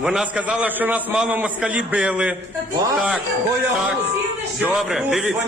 Вона сказала, що нас мало москалі били. Так, так. Добре, дивіться.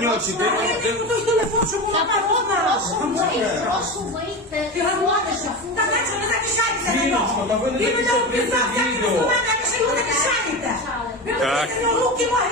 Прошу, вийти. Ти говориш, так що ви захищаєтеся на нього? та ви не Він мене захищаєте обіцяв, це як відео. інструмент, а ви його захищаєте. Ви Так. будете його руки ноги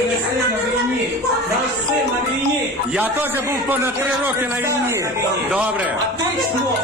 Він не ніколи на війні. Наш син на війні. Я теж був понад три роки на війні. Добре, А ти що?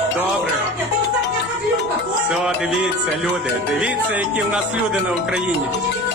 Все, дивіться, люди. Дивіться, які в нас люди на Україні.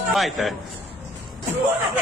Давайте.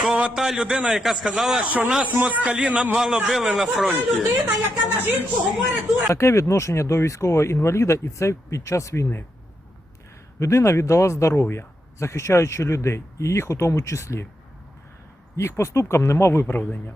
Кого та людина, яка сказала, що нас москалі нам мало били на фронті. людина, яка на жінку говорить дура. Таке відношення до військового інваліда і це під час війни. Людина віддала здоров'я, захищаючи людей, і їх у тому числі. Їх поступкам нема виправдання.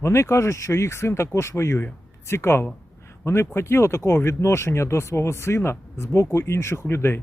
Вони кажуть, що їх син також воює. Цікаво. Вони б хотіли такого відношення до свого сина з боку інших людей.